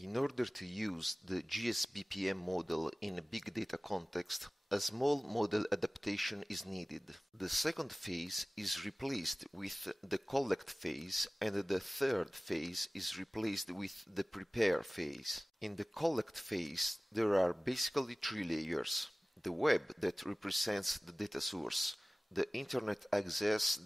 In order to use the GSBPM model in a big data context, a small model adaptation is needed. The second phase is replaced with the collect phase and the third phase is replaced with the prepare phase. In the collect phase, there are basically three layers. The web that represents the data source, the internet access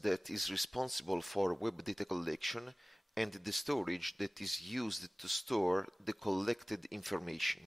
that is responsible for web data collection, and the storage that is used to store the collected information.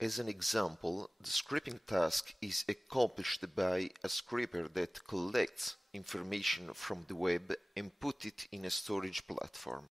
As an example, the scraping task is accomplished by a scraper that collects information from the web and put it in a storage platform.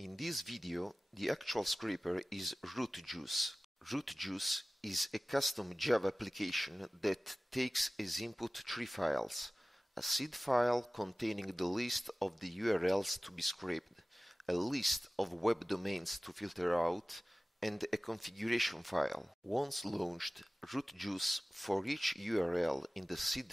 In this video, the actual scraper is RootJuice. RootJuice is a custom Java application that takes as input three files. A seed file containing the list of the URLs to be scraped, a list of web domains to filter out, and a configuration file. Once launched, RootJuice for each URL in the seed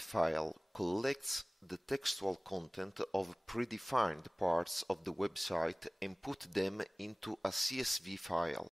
file collects the textual content of predefined parts of the website and put them into a CSV file.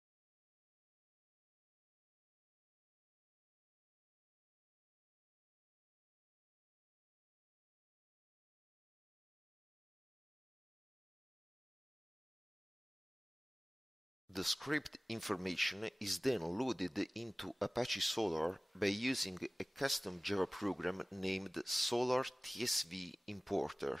The script information is then loaded into Apache Solr by using a custom Java program named Solr TSV Importer.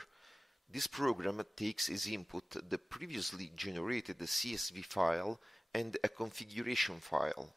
This program takes as input the previously generated CSV file and a configuration file.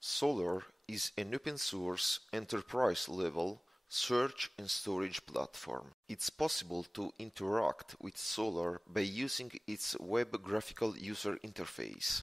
Solr is an open source enterprise level search and storage platform. It's possible to interact with Solr by using its web graphical user interface.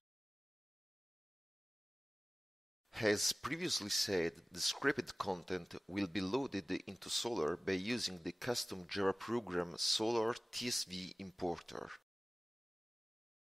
As previously said, the scripted content will be loaded into Solr by using the custom Java program Solr TSV Importer.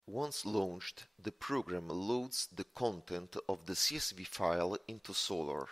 Once launched, the program loads the content of the CSV file into Solr.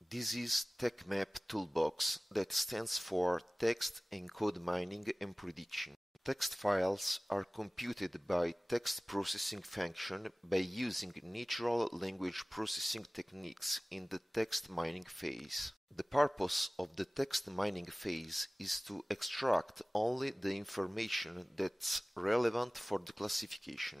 This is TechMap Toolbox that stands for Text Encode Mining and Prediction. Text files are computed by text processing function by using natural language processing techniques in the text mining phase. The purpose of the text mining phase is to extract only the information that's relevant for the classification.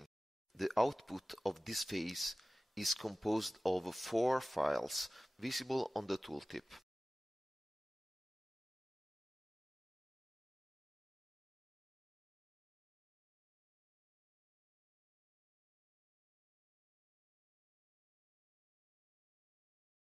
The output of this phase is composed of four files visible on the tooltip.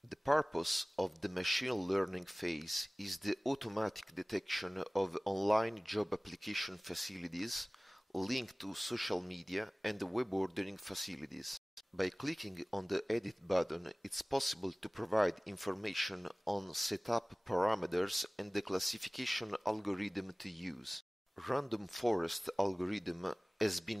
The purpose of the machine learning phase is the automatic detection of online job application facilities linked to social media and web ordering facilities. By clicking on the Edit button, it's possible to provide information on setup parameters and the classification algorithm to use. Random forest algorithm has been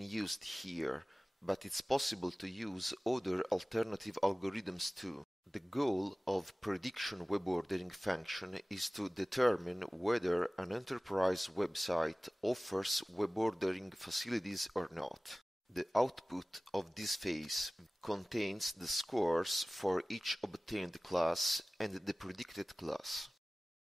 used here, but it's possible to use other alternative algorithms too. The goal of prediction web ordering function is to determine whether an enterprise website offers web ordering facilities or not. The output of this phase contains the scores for each obtained class and the predicted class.